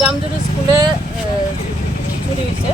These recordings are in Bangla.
জামজুরি স্কুলে চুরি হয়েছে।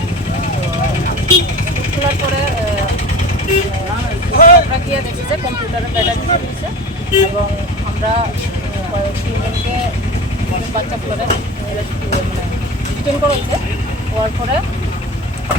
খোলার পরে আমরা গিয়ে দেখি যে কম্পিউটারের ব্যাটারি চুরি হয়েছে এবং আমরা তিনজনকে অনেক বাচ্চাগুলোরে মানে ডিটেন করা হওয়ার পরে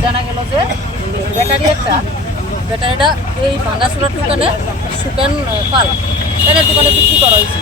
জানা গেল যে ব্যাটারি একটা, ব্যাটারিটা এই ভাঙ্গাচুরার দোকানে সুকেন পাল। তাদের দোকানে বিক্রি করা হয়েছে।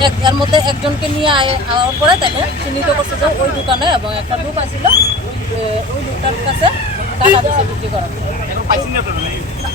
এক এর মধ্যে একজনকে নিয়ে আয়- আওয়ার পরে তাকে চিহ্নিত করছে যে ওই দোকানে এবং একটা লোক আসছিল ওই লোকটার কাছে টাকা দিচ্ছে বিক্রি করার।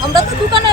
আমরা তো দোকানে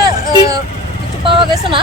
কিছু পাওয়া গেছে না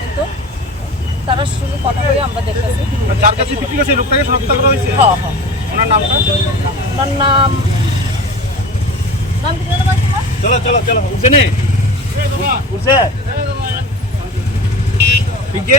কিন্তু তার সঙ্গে কথা বলে আমরা দেখতেছি। যার কাছে বিক্রি করছে লোকটাকে শনাক্ত করা হয়েছে? হ্যাঁ হ্যাঁ। ওনার নামটা ওনার নাম নাম কি জানো চলো চলো চলো। উঠছে নে। উঠছে ঠিক আছে